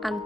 anh,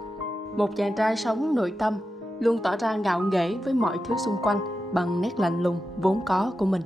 một chàng trai sống nội tâm, luôn tỏ ra ngạo nghễ với mọi thứ xung quanh bằng nét lạnh lùng vốn có của mình.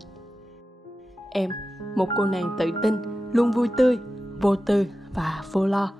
Em, một cô nàng tự tin, luôn vui tươi, vô tư và vô lo.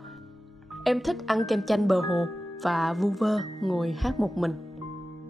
Em thích ăn kem chanh bờ hồ và vu vơ ngồi hát một mình.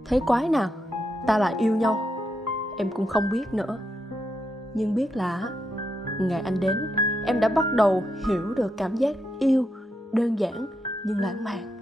Thế quái nào, ta lại yêu nhau? Em cũng không biết nữa. Nhưng biết là ngày anh đến, em đã bắt đầu hiểu được cảm giác yêu đơn giản nhưng lãng mạn.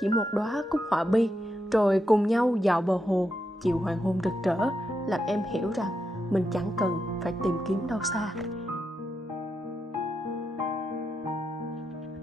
Chỉ một đóa cúc họa bi rồi cùng nhau dạo bờ hồ, chiều hoàng hôn rực rỡ, làm em hiểu rằng mình chẳng cần phải tìm kiếm đâu xa.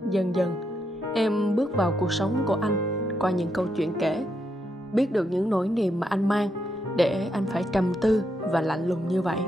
Dần dần, em bước vào cuộc sống của anh qua những câu chuyện kể, biết được những nỗi niềm mà anh mang để anh phải trầm tư và lạnh lùng như vậy.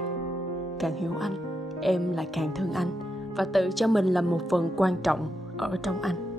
Càng hiểu anh, em lại càng thương anh và tự cho mình là một phần quan trọng ở trong anh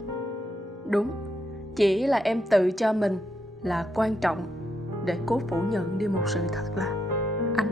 đúng, chỉ là em tự cho mình là quan trọng để cố phủ nhận đi một sự thật là anh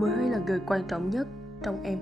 mới là người quan trọng nhất trong em.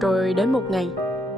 Rồi đến một ngày,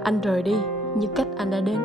anh rời đi như cách anh đã đến.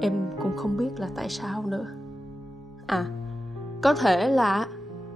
Em cũng không biết là tại sao nữa. À có thể là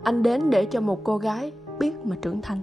anh đến để cho một cô gái biết mà trưởng thành.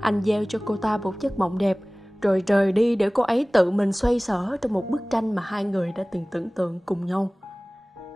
Anh gieo cho cô ta một giấc mộng đẹp rồi rời đi để cô ấy tự mình xoay sở trong một bức tranh mà hai người đã từng tưởng tượng cùng nhau.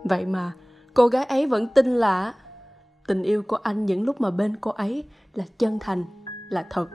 Vậy mà, cô gái ấy vẫn tin là tình yêu của anh những lúc mà bên cô ấy là chân thành, là thật.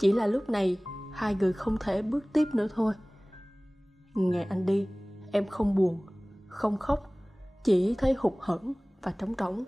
Chỉ là lúc này, hai người không thể bước tiếp nữa thôi. Ngày anh đi, em không buồn, không khóc, chỉ thấy hụt hẫng và trống trống.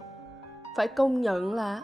Phải công nhận là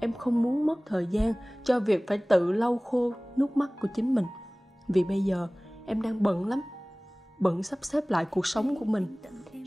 em không muốn mất thời gian cho việc phải tự lau khô nước mắt của chính mình vì bây giờ, em đang bận lắm, bận sắp xếp lại cuộc sống của mình.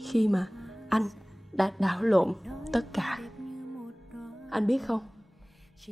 Khi mà anh đã đảo lộn tất cả. Anh biết không?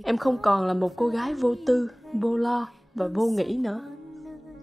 Em không còn là một cô gái vô tư, vô lo và vô nghĩ nữa.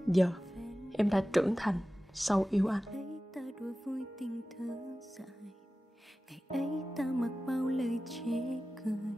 Giờ, em đã trưởng thành sau yêu anh. Ngày ấy ta mặc bao lời chế cười.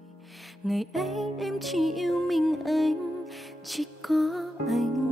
Ngày ấy em chỉ yêu mình anh, chỉ có anh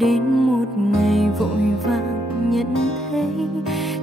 đến một ngày vội vàng nhận thấy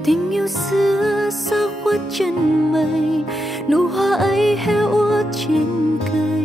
tình yêu xưa xa khuất chân mây nụ hoa ấy heo úa trên cây.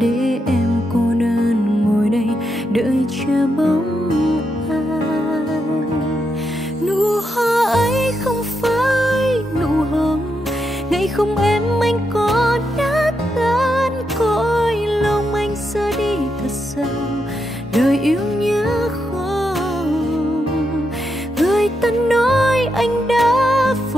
Để em cô đơn ngồi đây, đợi chờ bóng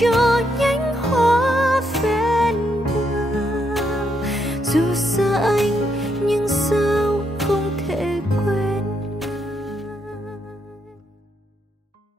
cho nhanh